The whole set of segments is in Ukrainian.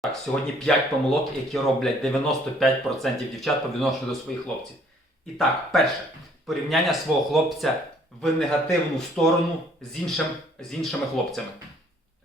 Так, сьогодні 5 помилок, які роблять 95% дівчат по відношенню до своїх хлопців. І так, перше, порівняння свого хлопця в негативну сторону з, іншим, з іншими хлопцями.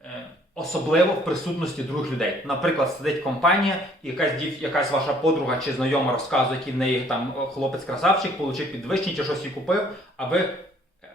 Е, Особливо в присутності других людей. Наприклад, сидить компанія, і якась дів, якась ваша подруга чи знайома розказує, який в неї там е, хлопець-красавчик, отримав підвищення чи щось їй купив, а ви е,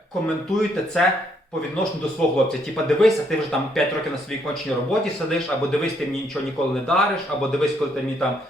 коментуєте це по відношенню до свого хлопця. Типа, дивись, а ти вже там 5 років на своїй конченій роботі сидиш, або дивись, ти мені нічого ніколи не дариш, або дивись, коли ти мені там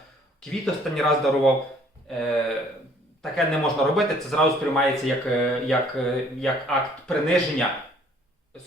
квіт останній раз дарував. Е, таке не можна робити, це зразу сприймається як, е, як, е, як акт приниження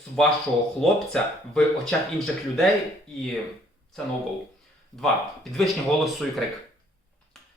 вашого хлопця в очах інших людей, і це no-go. Два. Підвищення голосу і крик.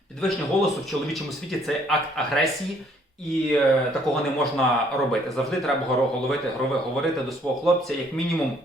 Підвищення голосу в чоловічому світі це акт агресії, і е, такого не можна робити. Завжди треба головити, говорити до свого хлопця, як мінімум,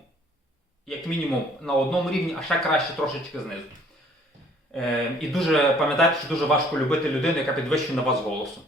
як мінімум на одному рівні, а ще краще трошечки знизу. Е, і дуже пам'ятайте, що дуже важко любити людину, яка підвищує на вас голосу.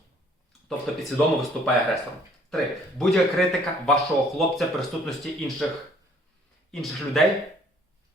Тобто підсвідомо виступає агресором. Три. Будь-яка критика вашого хлопця присутності інших, інших людей.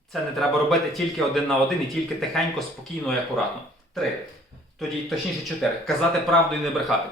Це не треба робити тільки один на один і тільки тихенько, спокійно і акуратно. Три. Тоді, точніше, чотири. Казати правду і не брехати.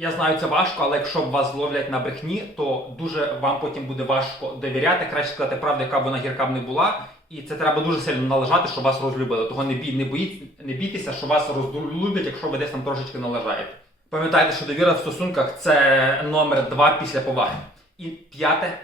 Я знаю, це важко, але якщо вас зловлять на брехні, то дуже вам потім буде важко довіряти. Краще сказати правду, яка б вона гірка б не була. І це треба дуже сильно належати, щоб вас розлюбили. Того не, бій, не, боїть, не бійтеся, що вас розлюблять, якщо ви десь там трошечки належаєте. Пам'ятайте, що довіра в стосунках це номер два після поваги. І п'яте,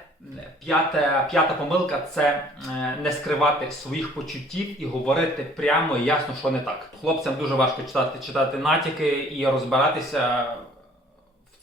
п'яте, п'ята помилка це е, не скривати своїх почуттів і говорити прямо і ясно, що не так. Хлопцям дуже важко читати, читати натяки і розбиратися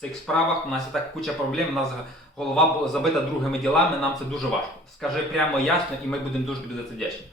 цих справах. У нас є так куча проблем. У нас голова була забита другими ділами. Нам це дуже важко. Скажи прямо ясно, і ми будемо дуже тобі за це вдячні.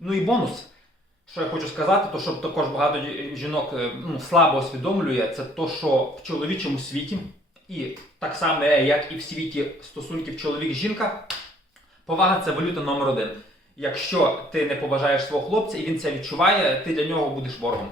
Ну і бонус. Що я хочу сказати, то що також багато жінок е, ну, слабо усвідомлює, це то, що в чоловічому світі, і так само, е, як і в світі стосунків чоловік-жінка, повага це валюта номер один. Якщо ти не поважаєш свого хлопця і він це відчуває, ти для нього будеш ворогом.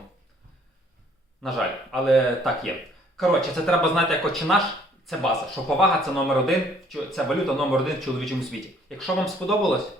На жаль, але так є. Коротше, це треба знати як отче наш, це база, що повага це номер один, це валюта номер один в чоловічому світі. Якщо вам сподобалось,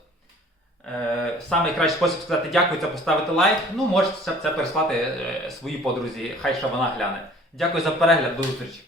Е, Самий кращий спосіб сказати дякую це поставити лайк. Ну, можете це, переслати е, своїй подрузі, хай ще вона гляне. Дякую за перегляд, до зустрічі.